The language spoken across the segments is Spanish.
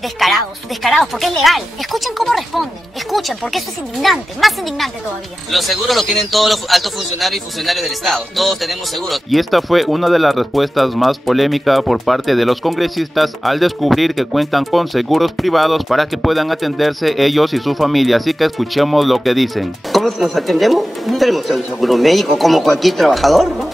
Descarados, descarados, porque es legal. Escuchen cómo responden, escuchen, porque eso es indignante, más indignante todavía. Los seguros lo tienen todos los altos funcionarios y funcionarios del Estado. Todos tenemos seguros. Y esta fue una de las respuestas más polémicas por parte de los congresistas al descubrir que cuentan con seguros privados para que puedan atenderse ellos y su familia. Así que escuchemos lo que dicen. ¿Cómo nos atendemos? Tenemos un seguro médico como cualquier trabajador, ¿no?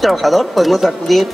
Trabajador, podemos acudir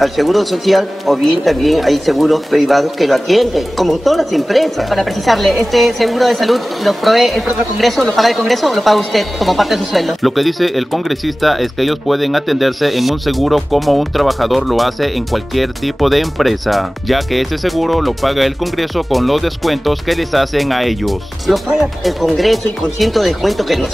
al seguro social o bien también hay seguros privados que lo atienden, como todas las empresas. Para precisarle, ¿este seguro de salud lo provee el propio Congreso, lo paga el Congreso o lo paga usted como parte de su sueldo? Lo que dice el congresista es que ellos pueden atenderse en un seguro como un trabajador lo hace en cualquier tipo de empresa, ya que ese seguro lo paga el Congreso con los descuentos que les hacen a ellos. Lo paga el Congreso y con cientos descuentos que nos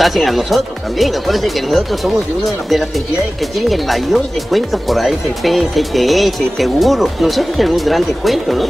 hacen a nosotros también. Acuérdense que nosotros somos de una de las entidades que tienen el mayor descuento por AFP, CTS, seguro. Nosotros tenemos un gran descuento, ¿no?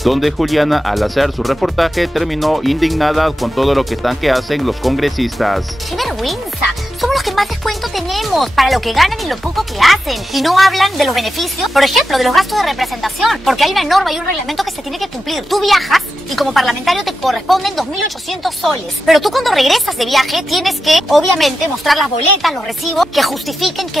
donde Juliana al hacer su reportaje terminó indignada con todo lo que están que hacen los congresistas. ¡Qué vergüenza! Somos los que más descuento tenemos para lo que ganan y lo poco que hacen. Y no hablan de los beneficios, por ejemplo, de los gastos de representación, porque hay una norma y un reglamento que se tiene que cumplir. Tú viajas y como parlamentario te corresponden 2.800 soles. Pero tú cuando regresas de viaje tienes que, obviamente, mostrar las boletas, los recibos, que justifiquen qué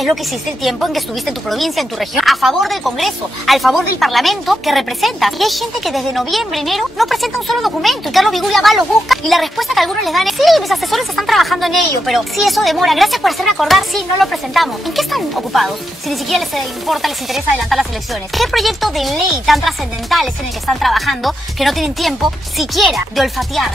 es lo que hiciste el tiempo en que estuviste en tu provincia, en tu región, a favor del Congreso, al favor del Parlamento que representas. Y hay gente que desde noviembre, enero, no presenta un solo documento Carlos Viguria va, los busca y la respuesta que algunos les dan es, sí, mis asesores están trabajando en ello, pero si eso demora. Gracias por hacerme acordar, sí, no lo presentamos. ¿En qué están ocupados? Si ni siquiera les importa, les interesa adelantar las elecciones. ¿Qué proyecto de ley tan trascendental es en el que están trabajando que no tienen tiempo siquiera de olfatear,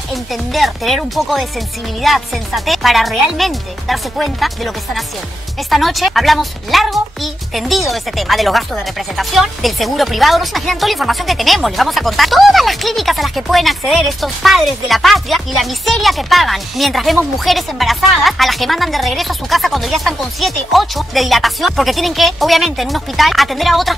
entender, tener un poco de sensibilidad, sensatez para realmente darse cuenta de lo que están haciendo? Esta noche hablamos largo y tendido de este tema, de los gastos de representación, del seguro privado. No se imaginan toda la información que tenemos. Les vamos a contar todas las clínicas a las que pueden acceder estos padres de la patria y la miseria que pagan mientras vemos mujeres embarazadas a las que mandan de regreso a su casa cuando ya están con 7, 8 de dilatación porque tienen que, obviamente, en un hospital atender a otras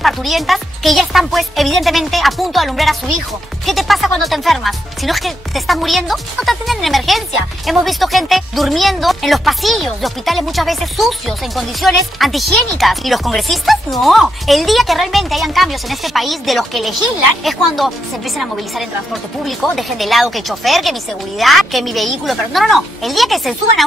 parturientas que ya están, pues, evidentemente a punto de alumbrar a su hijo. ¿Qué te pasa cuando te enfermas? Si no es que te estás muriendo, no te atienden en emergencia. Hemos visto gente durmiendo en los pasillos de hospitales muchas veces sucios, en condiciones antihigiénicas. ¿Y los congresistas? No. El día que realmente hayan cambios en este país de los que legislan es cuando se empiecen a movilizar en transporte público, dejen de lado que el chofer, que mi seguridad, que mi vehículo, pero no, no, no. El día que se suban a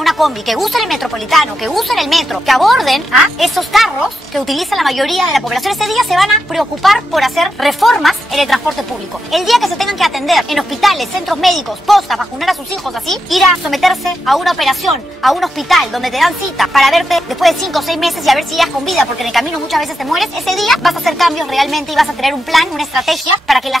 una combi, que usen el metropolitano, que usen el metro, que aborden a esos carros que utilizan la mayoría de la población, ese día se van a preocupar por hacer reformas en el transporte público. El día que se tengan que atender en hospitales, centros médicos, postas, vacunar a sus hijos así, ir a someterse a una operación, a un hospital donde te dan cita para verte después de 5 o 6 meses y a ver si ya con vida, porque en el camino muchas veces te mueres, ese día vas a hacer cambios realmente y vas a tener un plan, una estrategia para que la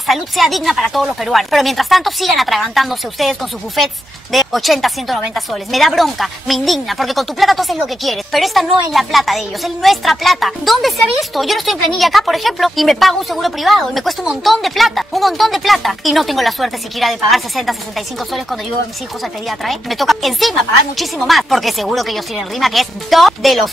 salud sea digna para todos los peruanos. Pero mientras tanto sigan atragantándose ustedes con sus buffets de 80, 190 soles. Me da bronca, me indigna, porque con tu plata tú haces lo que quieres, pero esta no es la plata de ellos, es nuestra plata. ¿Dónde se ha visto? Yo no estoy en planilla acá, por ejemplo, y me pago un seguro privado y me cuesta un montón de plata, un montón de plata. Y no tengo la suerte siquiera de pagar 60, 65 soles cuando llevo a mis hijos al pediatra, ¿eh? Me toca encima pagar muchísimo más, porque seguro que ellos tienen rima que es top de los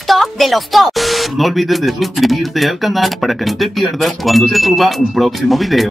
top de los top. No olvides de suscribirte al canal para que no te pierdas cuando se suba un próximo video.